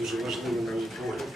дуже важливий, на мій погляд.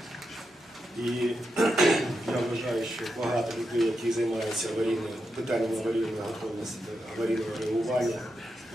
І я вважаю, що багато людей, які займаються аварійним питанням аварійної готовності аварійного реагування,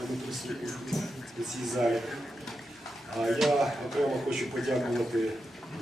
вони присутні у цій залі. А я окремо хочу подякувати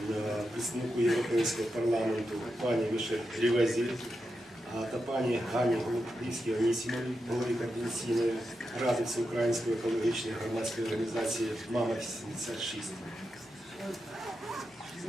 е, представнику Європейського парламенту пані Мішель Рівезі та пані Гані Голубівській Анісімовій, голові координаційної ради Всеукраїнської екологічної громадської організації Мама 76.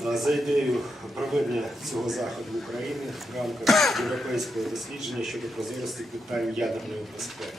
А, За ідеєю проведення цього заходу в Україні в рамках європейського дослідження щодо прозорості питань ядерної безпеки.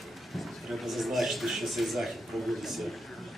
Треба зазначити, що цей захід проводиться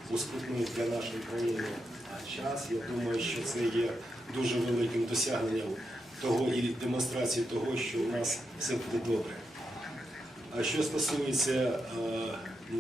у скрутний для нашої країни час. Я думаю, що це є дуже великим досягненням того і демонстрацією того, що у нас все буде добре. А що стосується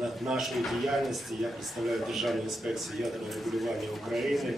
е, нашої діяльності, я представляю Державну інспекцію ядерного регулювання України,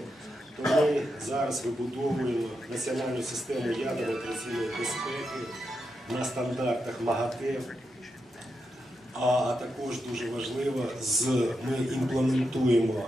то ми зараз вибудовуємо національну систему ядерної операційної безпеки на стандартах МАГАТЕ. А, також дуже важливо, з, ми імплементуємо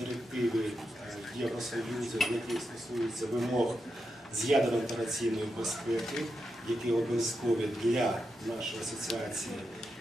директиви е, Євросоюзу, які стосуються вимог з ядерної операційної безпеки, які обов'язкові для нашої асоціації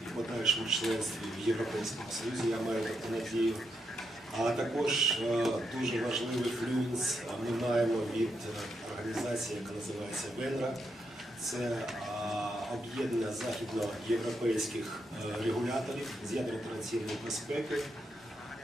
і подальшому членстві в Європейському Союзі, я маю таку надію. А також е, дуже важливий флюенс ми маємо від е, організації, яка називається ВЕНРА. Це об'єднання західноєвропейських е, регуляторів з ядерно-операційної безпеки,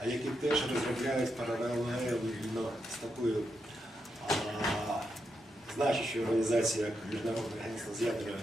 які теж розробляють паралельно з такою а, значущою організацією, як Міжнародне агентство з ядерної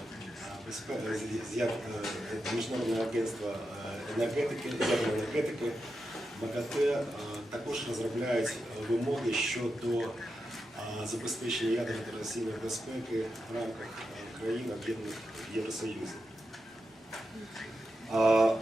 а, безпеки, з яд- е, Міжнародне агентство е, енергетики, ядерної енергетики, МАГАТЕ, також розробляють е, вимоги щодо забезпечення ядерної операційної безпеки в рамках країн, об'єднаних в Євросоюзі.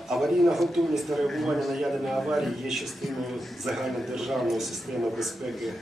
Аварійна готовність та реагування на ядерні аварії є частиною загальнодержавної системи безпеки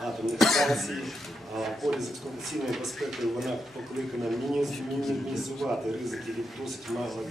атомних станцій. Поряд з експлуатаційною безпекою вона покликана мінімізувати ризики від досить мало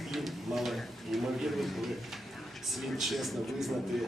малоймовірних, але слід чесно визнати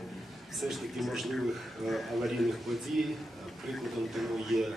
все ж таки можливих е, аварійних подій. Е, Прикладом тому є,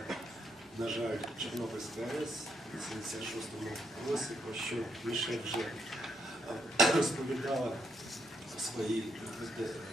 на жаль, Чорнобильська АЕС у 76-му році, про що Мішель вже е, розповідала в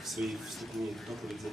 своїй вступній доповіді,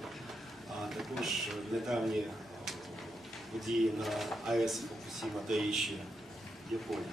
а також недавні події на АЕС Фукусіма та інші Японії.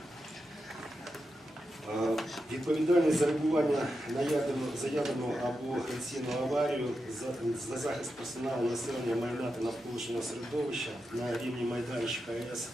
Відповідальність за ядерну, за ядерну або радіаційну аварію за, за захист персоналу населення майна та навколишнього середовища на рівні майданчика АЕС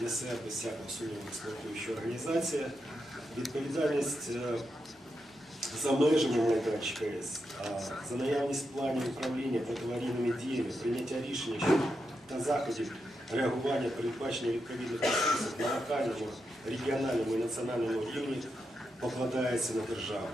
несе без всякого сумніву експлуатуюча організація. Відповідальність е, за межами майданчика АЕС, а, за наявність планів управління протиаварійними діями, прийняття рішення щодо та заходів реагування, передбачення відповідних ресурсів на локальному, регіональному і національному рівні покладається на державу.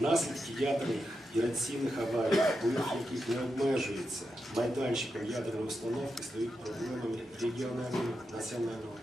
Наслідки ядерних і радіаційних аварій, вплив яких не обмежується майданчиком ядерної установки, стають проблемами регіонального, національного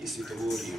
і світового рівня.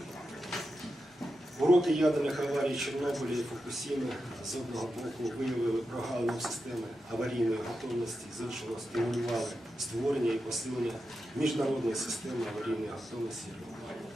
Уроки ядерних аварій Чорнобиля і Фукусіми з одного боку виявили прогалину системи аварійної готовності, з іншого стимулювали створення і посилення міжнародної системи аварійної готовності і реагування.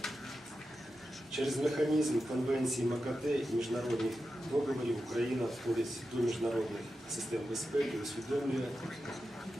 Через механізм Конвенції МАКАТЕ і міжнародних договорів Україна входить до міжнародних систем безпеки, усвідомлює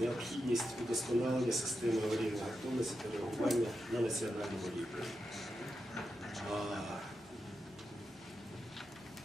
необхідність удосконалення системи аварійної готовності та реагування на національному рівні.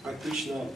Практично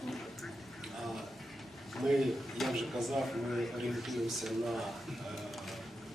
ми, я вже казав, ми орієнтуємося на е,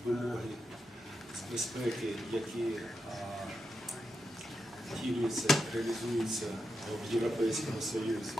вимоги з безпеки, які втілюються, реалізуються в Європейському Союзі.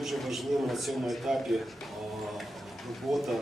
Дуже важливо на цьому етапі робота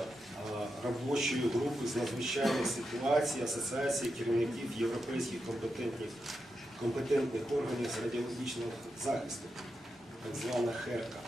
робочої групи з надзвичайних ситуацій Асоціації керівників європейських компетентних, компетентних органів з радіологічного захисту, так звана ХЕРКА.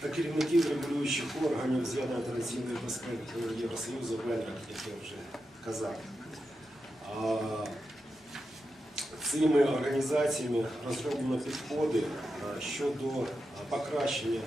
Та керівників регулюючих органів з ядерно-традиційної безпеки Євросоюзу ВЕНРА, як я вже казав. Цими організаціями розроблено підходи щодо покращення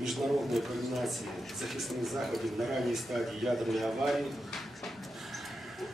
міжнародної координації захисних заходів на ранній стадії ядерної аварії,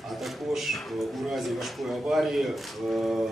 а також е, у разі важкої аварії е,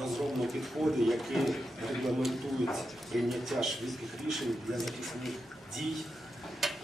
розроблено підходи, які регламентують прийняття швидких рішень для захисних дій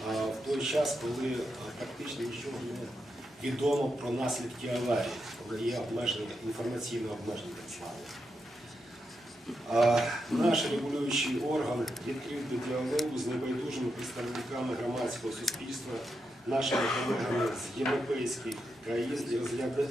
в той час, коли практично нічого не відомо про наслідки аварії, коли є обмеження, інформаційне обмеження. А, Наш регулюючий орган відкрив до діалогу з небайдужими представниками громадського суспільства, нашими колегами з європейських країн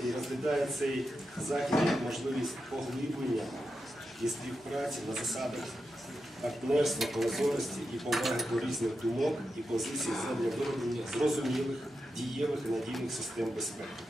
і розглядає цей захід як можливість поглиблення і співпраці на засадах партнерства, прозорості і поваги до різних думок і позицій задля вироблення зрозумілих, дієвих і надійних систем безпеки.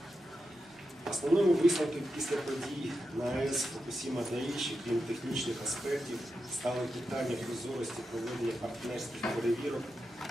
Основними висновки після подій на АЕС Фукусіма та інші, крім технічних аспектів, стали питання прозорості проведення партнерських перевірок,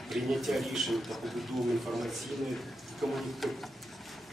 прийняття рішень та побудови інформаційної і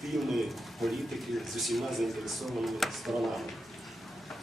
комунікативної політики з усіма заінтересованими сторонами.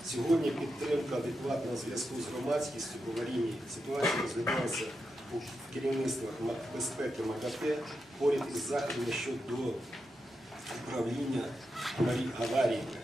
Сьогодні підтримка адекватного зв'язку з громадськістю в аварійній ситуації розглядається у керівництвах безпеки МАКАТЕ поряд із заходами щодо управління аваріями.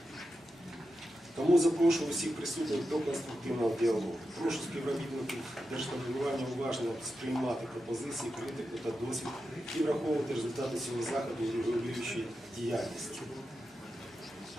Тому запрошую всіх присутніх до конструктивного діалогу. Прошу співробітників держкомпонування уважно сприймати пропозиції, критику та досвід і враховувати результати цього заходу у регулюючій діяльності.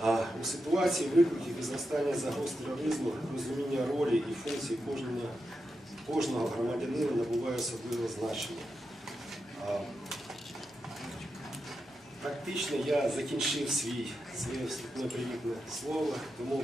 А у ситуації викликів і зростання загроз тероризму розуміння ролі і функції кожного, кожного громадянина набуває особливе значення. Практично я закінчив свій, своє вступне привітне слово, тому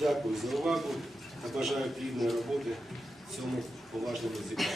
дякую за увагу та бажаю плідної роботи в цьому поважному зібранні.